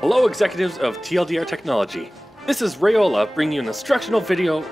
Hello, executives of TLDR Technology. This is Ray Ola bringing you an instructional video.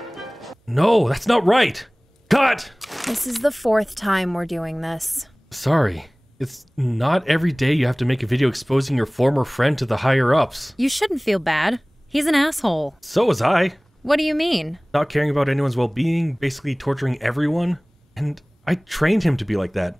No, that's not right. Cut! This is the fourth time we're doing this. Sorry. It's not every day you have to make a video exposing your former friend to the higher ups. You shouldn't feel bad. He's an asshole. So was I. What do you mean? Not caring about anyone's well being, basically torturing everyone. And I trained him to be like that.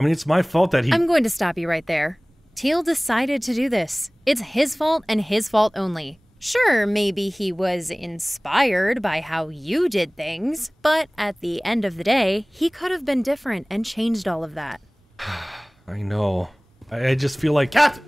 I mean, it's my fault that he. I'm going to stop you right there. Teal decided to do this. It's his fault and his fault only. Sure, maybe he was inspired by how you did things, but at the end of the day, he could have been different and changed all of that. I know. I, I just feel like. Captain,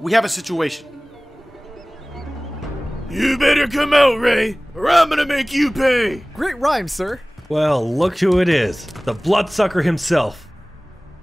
we have a situation. You better come out, Ray, or I'm gonna make you pay. Great rhyme, sir. Well, look who it is the bloodsucker himself.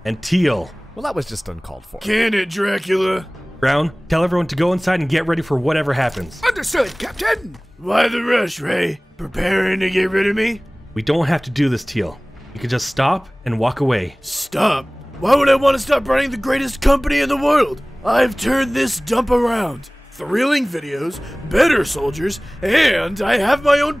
And Teal. Well, that was just uncalled for. Can it, Dracula? Brown, tell everyone to go inside and get ready for whatever happens. Understood, Captain. Why the rush, Ray? Preparing to get rid of me? We don't have to do this, Teal. You can just stop and walk away. Stop? Why would I want to stop running the greatest company in the world? I've turned this dump around. Thrilling videos, better soldiers, and I have my own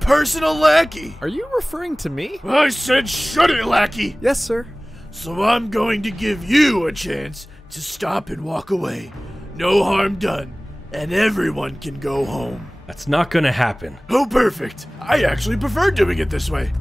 personal lackey. Are you referring to me? I said shut it, lackey! Yes, sir. So I'm going to give you a chance to stop and walk away. No harm done, and everyone can go home. That's not gonna happen. Oh, perfect. I actually prefer doing it this way.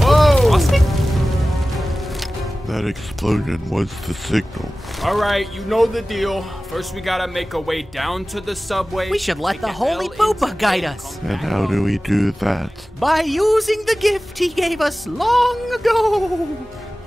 Whoa! That explosion was the signal. Alright, you know the deal. First we gotta make our way down to the subway. We should let take the Holy L Boopa guide us. And how do we do that? By using the gift he gave us long ago.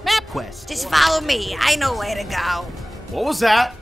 MapQuest. Just follow me. I know where to go. What was that?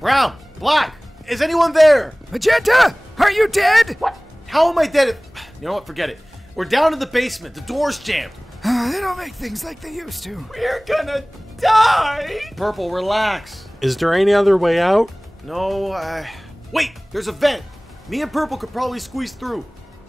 Brown, Black, is anyone there? Magenta, are you dead? What? How am I dead? If... You know what? Forget it. We're down in the basement. The door's jammed. Ah, they don't make things like they used to. We're gonna die! Purple, relax. Is there any other way out? No, I. Wait, there's a vent. Me and Purple could probably squeeze through.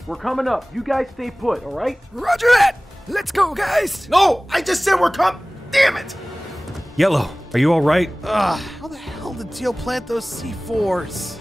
We're coming up. You guys stay put, all right? Roger that. Let's go, guys. No, I just said we're coming. Damn it! Yellow, are you alright? Ugh, how the hell did Teal plant those C4s?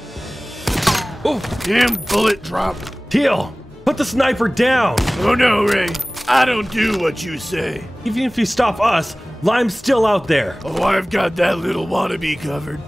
Oh, Damn bullet drop. Teal, put the sniper down! Oh no, Ray. I don't do what you say. Even if you stop us, Lime's still out there. Oh, I've got that little wannabe covered.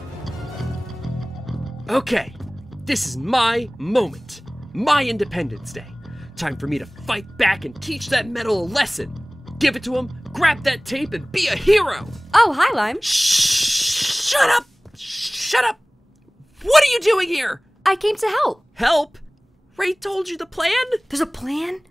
Okay, this is my moment. My Independence Day. Time for me to fight back and teach that metal a lesson. Give it to him, grab that tape, and be a hero. Oh, hi, Lime. Shh! Shut up! Shut up! What are you doing here? I came to help. Help? Ray told you the plan? There's a plan?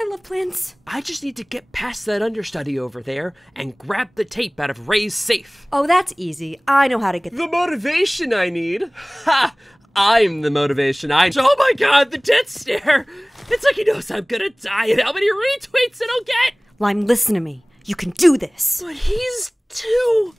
I love plans. I just need to get past that understudy over there and grab the tape out of Ray's safe. Oh, that's easy. I know how to get The motivation I need? Ha! I'm the motivation I. Oh my god, the death stare! It's like he knows I'm gonna die and how many retweets it'll get! Lime, listen to me. You can do this. But he's too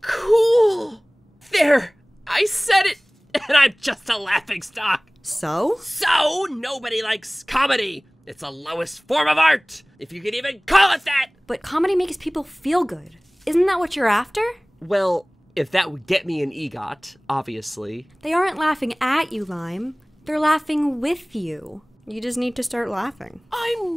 cool. There, I said it, and I'm just a laughing stock. So? So, nobody likes comedy. It's the lowest form of art, if you can even call it that. But comedy makes people feel good. Isn't that what you're after? Well, if that would get me an EGOT, obviously. They aren't laughing at you, Lime. They're laughing with you. You just need to start laughing. I'm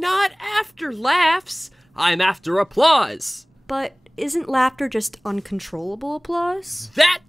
not after laughs. I'm after applause. But isn't laughter just uncontrollable applause? That.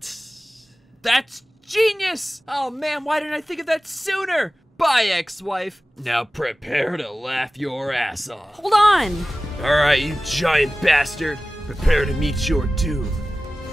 That's genius! Oh man, why didn't I think of that sooner? Bye, ex wife. Now prepare to laugh your ass off. Hold on! Alright, you giant bastard. Prepare to meet your doom.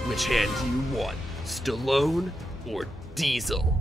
Which hand do you want? Stallone or Diesel?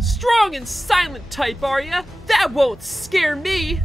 Strong and silent type, are ya? That won't scare me!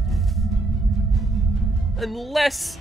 Unless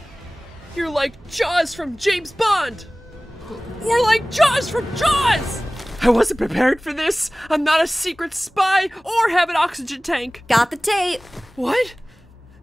you're like Jaws from James Bond! Or like Jaws from Jaws! I wasn't prepared for this! I'm not a secret spy or have an oxygen tank! Got the tape! What?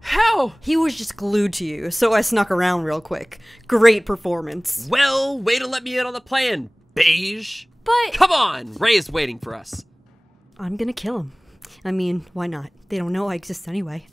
How? He was just glued to you, so I snuck around real quick. Great performance. Well, way to let me in on the plan, beige. But Come on, Ray is waiting for us. I'm gonna kill him. I mean, why not? They don't know I exist anyway.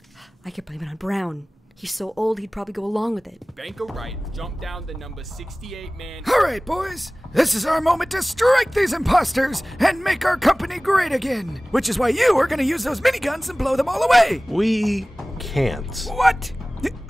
I could blame it on Brown. He's so old, he'd probably go along with it. Bank Banker right, jump down the number 68 man. All right, boys. This is our moment to strike these imposters and make our company great again. Which is why you are going to use those miniguns and blow them all away. We can't. What?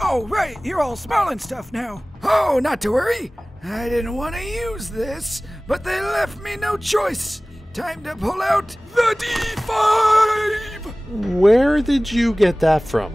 Oh, right. You're all small and stuff now. Oh, not to worry. I didn't want to use this, but they left me no choice. Time to pull out the D5! Where did you get that from?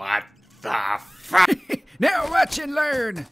What the fuck? now watch and learn.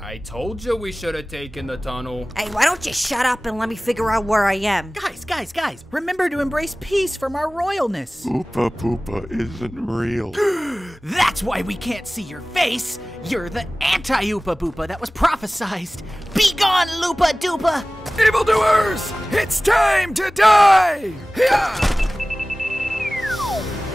I told you we should have taken the tunnel. Hey, why don't you shut up and let me figure out where I am? Guys, guys, guys, remember to embrace peace from our royalness. Oopa Poopa isn't real. That's why we can't see your face. You're the anti-Oopa Boopa that was prophesized. Be gone, Lupa Dupa! Evildoers, it's time to die!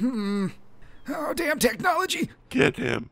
Hmm. Oh, damn technology. Get him.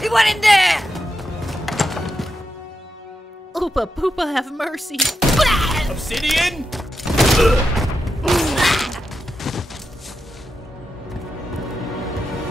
He went in there! Oopa Poopa, have mercy. Obsidian?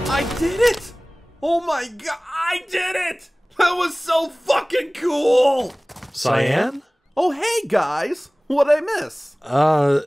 I did it! Oh my god, I did it! That was so fucking cool! Cyan? Oh, hey guys! What'd I miss? Uh,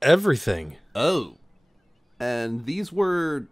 everything. Oh. And these were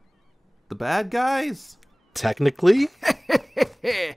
the bad guys? Technically, they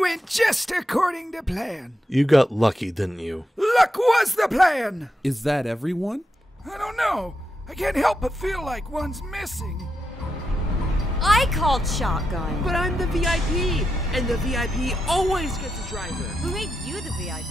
went just according to plan. you got lucky, didn't you? Luck was the plan. Is that everyone? I don't know. I can't help but feel like one's missing. I called shotgun. But I'm the VIP, and the VIP always gets a driver. Who made you the VIP?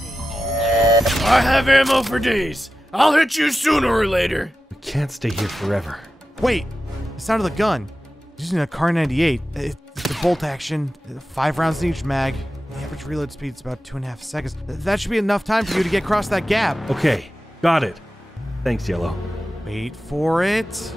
I have ammo for days. I'll hit you sooner or later. We can't stay here forever. Wait, the sound of the gun. Using a Kar 98. It- It's a bolt action, uh, five rounds in each mag. The average reload speed is about two and a half seconds. That should be enough time for you to get across that gap. Okay, got it. Thanks, Yellow. Wait for it.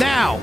Now!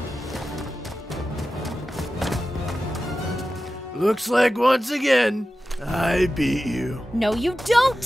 Looks like once again, I beat you. No, you don't!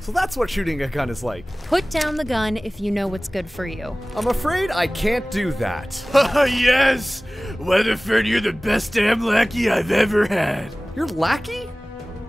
So that's what shooting a gun is like. Put down the gun if you know what's good for you. I'm afraid I can't do that. yes! Weatherford, you're the best damn lackey I've ever had. You're lackey?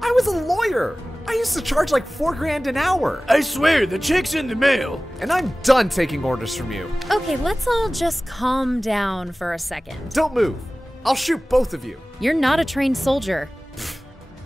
I was a lawyer. I used to charge like four grand an hour. I swear, the check's in the mail. And I'm done taking orders from you. Okay, let's all just calm down for a second. Don't move. I'll shoot both of you. You're not a trained soldier.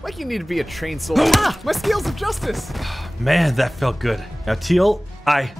Like you need to be a trained soldier. ah, my scales of justice. Man, that felt good. Now, Teal, I.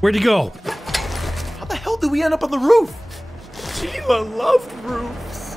Where'd he go? How the hell did we end up on the roof? Sheila loved roofs.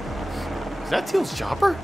Is that Teal's chopper?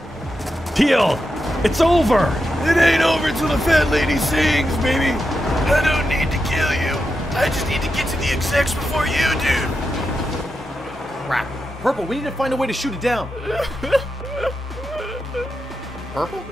Teal, it's over. It ain't over till the fat lady sings, baby. I don't need to kill you. I just need to get to the execs before you do. Crap. Purple, we need to find a way to shoot it down. Purple?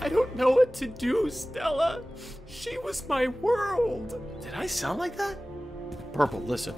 I don't know what to do, Stella. She was my world. Did I sound like that? Purple, listen.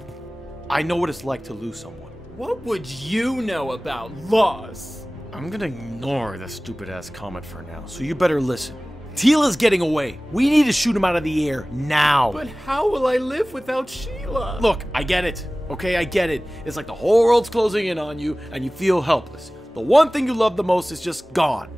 I know what it's like to lose someone. What would you know about loss? I'm gonna ignore the stupid ass comment for now, so you better listen. Is getting away. We need to shoot him out of the air now. But how will I live without Sheila? Look, I get it. Okay, I get it. It's like the whole world's closing in on you and you feel helpless. The one thing you love the most is just gone.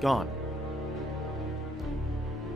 Gone.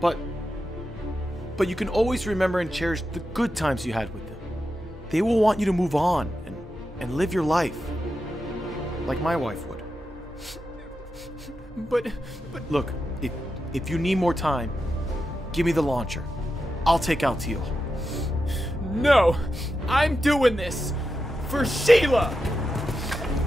But but you can always remember and cherish the good times you had with them. They will want you to move on and live your life. Like my wife would. But but Look, if if you need more time, give me the launcher. I'll take out Teal. no, I'm doing this for Sheila.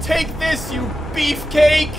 Take this, you beefcake.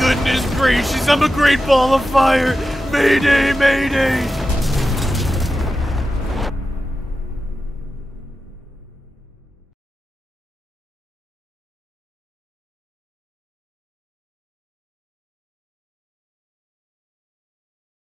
Goodness gracious, I'm a great ball of fire. Mayday, mayday.